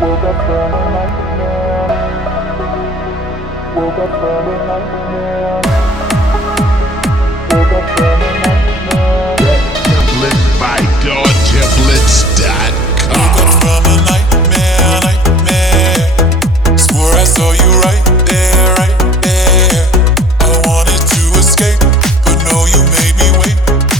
Woke up from a nightmare. Woke up from a nightmare.